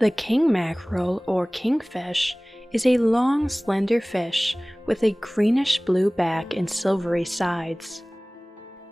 The king mackerel or kingfish is a long, slender fish with a greenish blue back and silvery sides.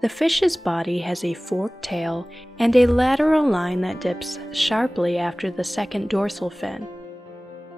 The fish's body has a forked tail and a lateral line that dips sharply after the second dorsal fin.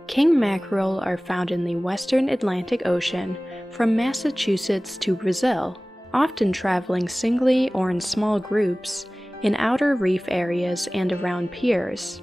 King mackerel are found in the western Atlantic Ocean from Massachusetts to Brazil, often traveling singly or in small groups in outer reef areas and around piers.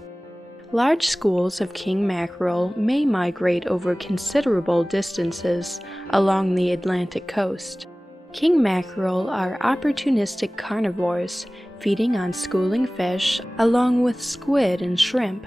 Large schools of king mackerel may migrate over considerable distances along the Atlantic coast. King mackerel are opportunistic carnivores, feeding on schooling fish along with squid and shrimp.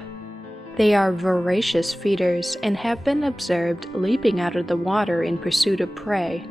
They are voracious feeders and have been observed leaping out of the water in pursuit of prey.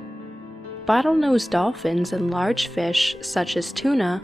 Bottlenose dolphins and large fish, such as tuna,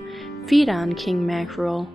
feed on king mackerel.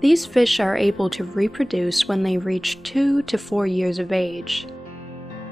These fish are able to reproduce when they reach 2 to 4 years of age.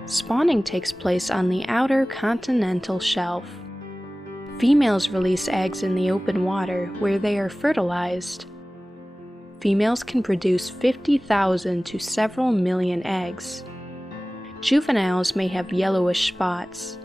Spawning takes place on the outer continental shelf. Females release eggs in the open water where they are fertilized. Females can produce 50,000 to several million eggs. Juveniles may have yellowish spots.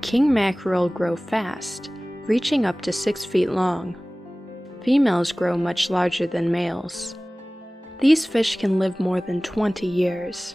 King mackerel grow fast, reaching up to 6 feet long. Females grow much larger than males. These fish can live more than 20 years.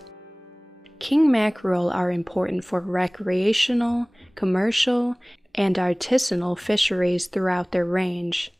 King mackerel are important for recreational, commercial, and artisanal fisheries throughout their range.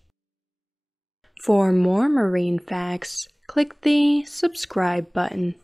For more marine facts, click the subscribe button.